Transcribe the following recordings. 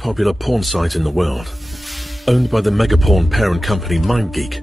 Popular porn site in the world. Owned by the megaporn parent company MindGeek,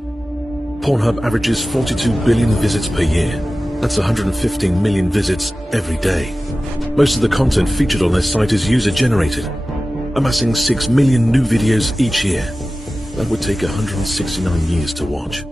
Pornhub averages 42 billion visits per year. That's 115 million visits every day. Most of the content featured on their site is user-generated, amassing 6 million new videos each year. That would take 169 years to watch.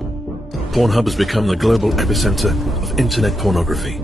Pornhub has become the global epicenter of internet pornography.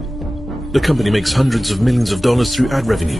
The company makes hundreds of millions of dollars through ad revenue,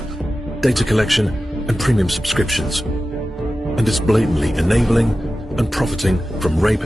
data collection, and premium subscriptions. And is blatantly enabling and profiting from rape,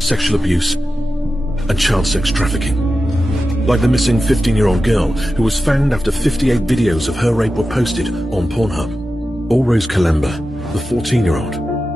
sexual abuse, and child sex trafficking. Like the missing 15-year-old girl who was found after 58 videos of her rape were posted on Pornhub. Or Rose Kalemba, the 14-year-old,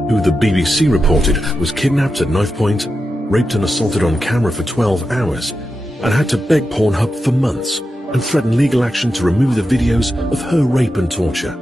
who the BBC reported was kidnapped at knife point, raped and assaulted on camera for 12 hours, and had to beg Pornhub for months and threaten legal action to remove the videos of her rape and torture.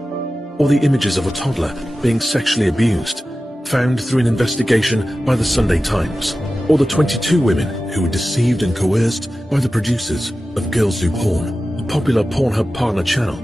Or the images of a toddler being sexually abused, found through an investigation by the Sunday Times. Or the 22 women who were deceived and coerced by the producers of Girls Do Porn, a popular Pornhub partner channel,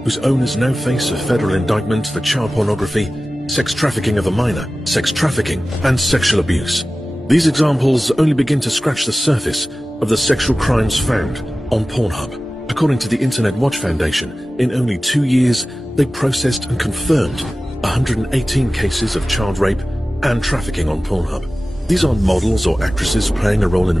whose owners now face a federal indictment for child pornography, sex trafficking of a minor, sex trafficking, and sexual abuse. These examples only begin to scratch the surface of the sexual crimes found on Pornhub. According to the Internet Watch Foundation, in only two years, they processed and confirmed 118 cases of child rape and trafficking on Pornhub. These aren't models or actresses playing a role in a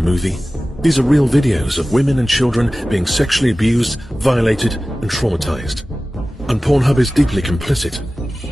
movie. These are real videos of women and children being sexually abused, violated, and traumatized. And Pornhub is deeply complicit.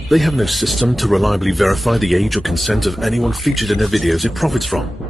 They have no system to reliably verify the age or consent of anyone featured in their videos it profits from.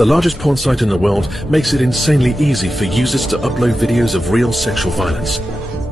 The largest porn site in the world makes it insanely easy for users to upload videos of real sexual violence.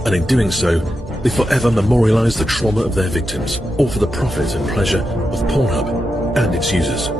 And in doing so, they forever memorialize the trauma of their victims, all for the profit and pleasure of Pornhub and its users.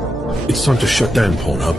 It's time to shut down Pornhub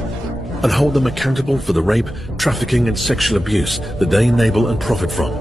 and hold them accountable for the rape, trafficking and sexual abuse that they enable and profit from.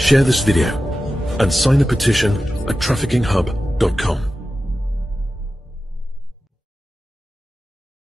Share this video and sign a petition at traffickinghub.com.